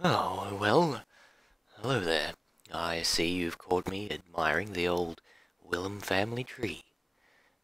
Oh, well, hello there. I see you've caught me admiring the old Willem family tree.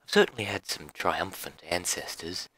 I've certainly had some triumphant ancestors.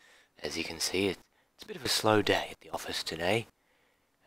As you can see, it's a bit of a slow day at the office today.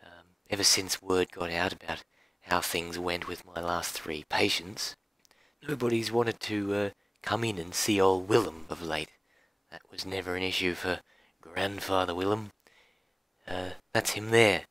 Um, ever since word got out about how things went with my last three patients, nobody's wanted to uh, come in and see old Willem of late. That was never an issue for Grandfather Willem. Uh, that's him there,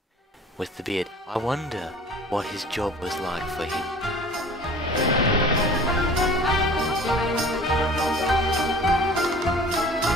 with the beard. I wonder what his job was like for him.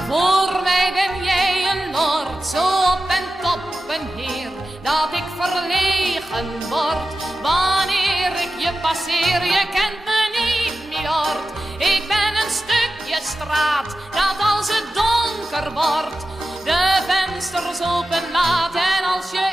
Voor mij ben jij een lord, zo op en top een heer, dat ik verlegen word wanneer ik je passeer. Je kent me niet, milord, ik ben een stukje straat, dat als het donker wordt, de vensters open laat. En als je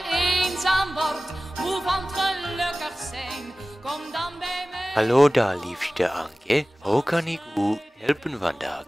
eenzaam wordt, moe van het gelukkig zijn, kom dan bij mij. Hallo daar, liefste Anke. Hoe kan ik u helpen vandaag?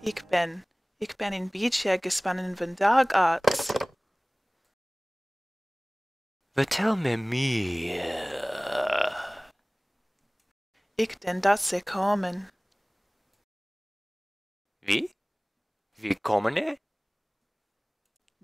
Ik ben, ik ben een beetje gespannen vandaag, arts. Vertel me meer. Ik denk dat ze komen. Wie? Wie komen er?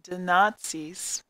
The Nazis.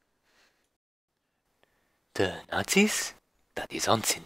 The Nazis? Das ist Unsinn.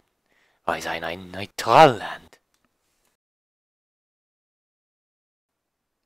Wir sind ein Neutralland.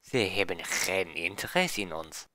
Sie haben kein Interesse in uns.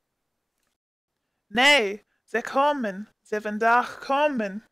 Nein, sie kommen. Sie werden da kommen.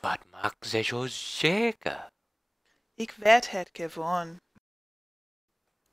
Was macht sie schon sicher? Ich werde het gewonnen.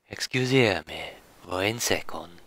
Excuse me, one second.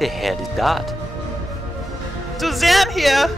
the hell is that? Suzanne here!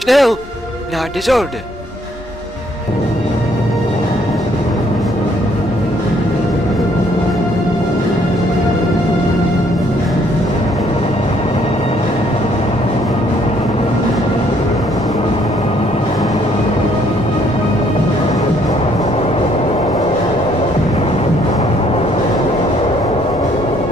Schnell! In our disorder!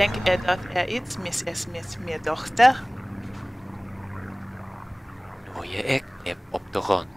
denkt eh, er, dass er ist, miss es mit mir Tochter. Nur ihr Eck, ihr Obdorant.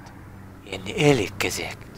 In ehrlich gesagt,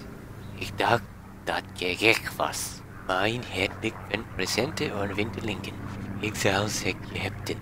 ich dachte, das geht was. Mein Hedwig liegt Präsente und Winterlingen. Ich sah sehr gehabt.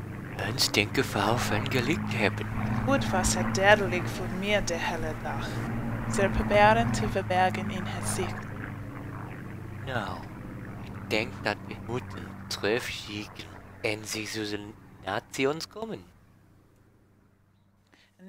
Uns den Gefahr gelegt haben. Gut, was hat der liegt von mir, der helle Dach. Sie probieren zu verbergen in Hesicht. Sicht. No, ich denke, dass wir mutig triftigen kommen?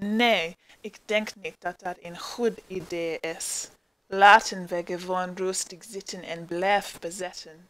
Nee, ich denke nicht, dass das eine gute Idee ist. Laten wir gewohnt rustig sitzen und Bluff besetzen.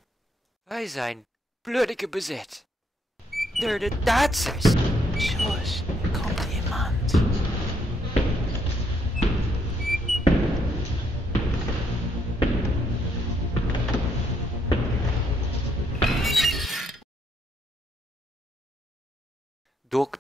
Wij zijn blödige bezet. Door de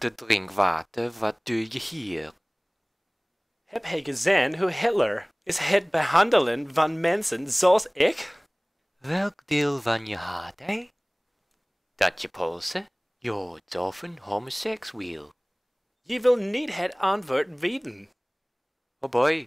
Dokter Drinkwater, wat doe je hier? Heb je gezien hoe Hitler is het behandelen van mensen zoals ik? Welk deel van je haat, hè? Dat je Poolse, Joods of een homoseksueel? Je wil niet het antwoord weten. Oh boy.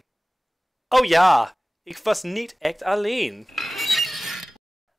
Oh ja, ik was niet echt alleen.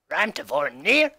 Ruimte voor een neer.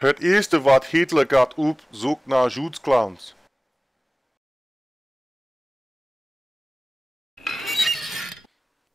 Het eerste wat Hitler gaat op zoekt naar Joodclowns.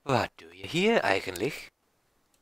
Wat doe je hier eigenlijk?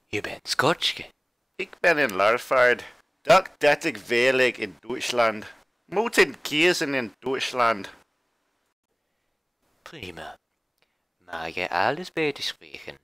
Je bent Skotske. Ik ben in Larvaard. Dacht dat ik werk in Duitsland. Moeten kiezen in Duitsland. Prima. Mag je alles beter spreken?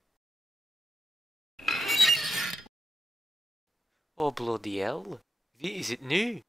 Oh bloody hell. Is it new?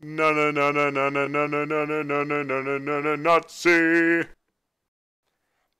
No, no, no, no, no, no, no, no, no, no, no, no, no, no, no, no, Nazi.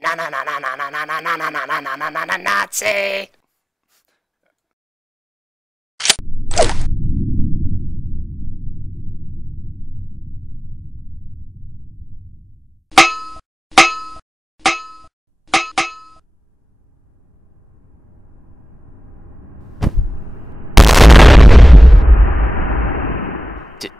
No, no, no, no, no, no, no, no, no, no, no, no, no, no, Nazi.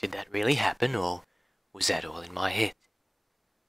Did that really happen, or was that all in my head?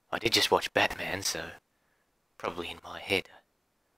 I did just watch Batman, so probably in my head.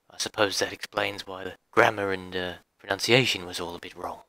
I suppose that explains why the grammar and uh, pronunciation was all a bit wrong.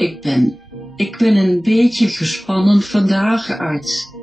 Ik ben, ik ben een beetje gespannen vandaag uit.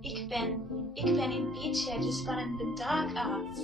Ik ben, ik ben een beetje gespannen de dagarts.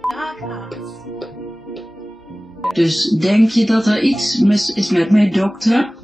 Dagarts. Dus denk je dat er iets mis is met mijn dokter?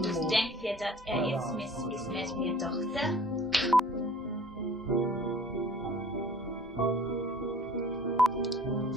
Dus denk je dat er iets mis is met mijn dochter?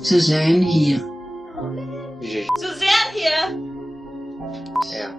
Ze zijn hier. Ze zijn hier! Ja.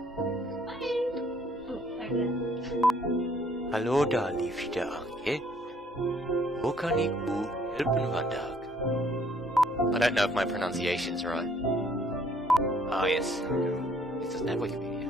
Hallo daar, liefste Anke. Hoe kan ik u helpen vandaag? I don't know if my pronunciation's right. Ah, yes. It doesn't have Wikipedia.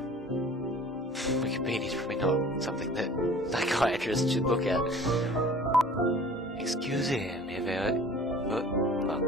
Wikipedia's probably not something that psychiatrists should look at. Excuse me, very... What? Fuck.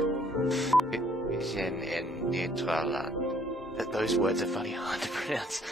Vision in neutral land. Th- those words are funny hard to pronounce.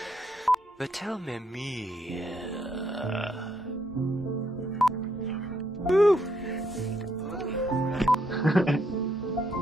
But tell me, me... Woo!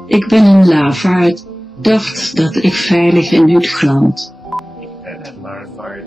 Ik ben een lafaard. Dacht dat ik veilig in Duitsland. Ik ben in Larvaard.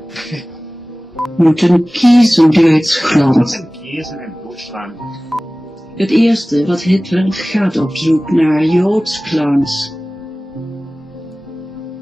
Moeten kiezen Duitsland. Moeten kiezen in Duitsland. Het eerste wat Hitler gaat op zoek naar Joodsclowns.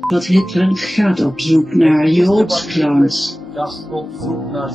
Wat Hitler gaat op zoek naar Joodsclowns. Just op zoek naar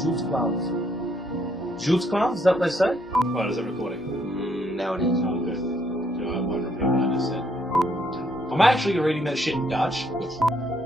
Clowns, is that what they say? What is it recording? Mm, now it is. Oh, good. I wonder what I just said? I'm actually reading that shit in Dutch.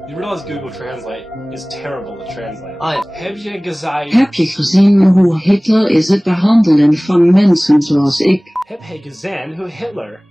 You realize Google Translate is terrible to translate. Ah, ja. Heb je gezien? Heb je gezien hoe Hitler is het behandelen van mensen zoals ik? Heb je gezien hoe Hitler?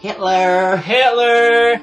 Hitler! Hitler!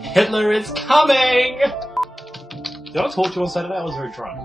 Hitler is coming! Did I talk to you on Saturday? I was very drunk.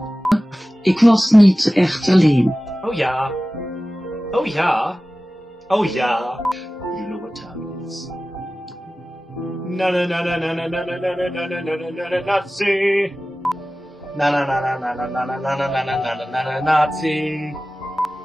Ik was niet echt alleen. Oh yeah. Oh yeah. Oh yeah. You know what time it is. Na na na na na na na na na na na na na na na na Nazi. Na na na na na na na na na na na na na na na Nazi.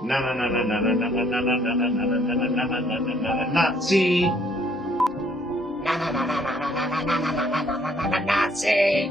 Na na na na na na na na na na na na na na na na na na na na Nazi. Na na na na na na na na na na na na na na Nazi.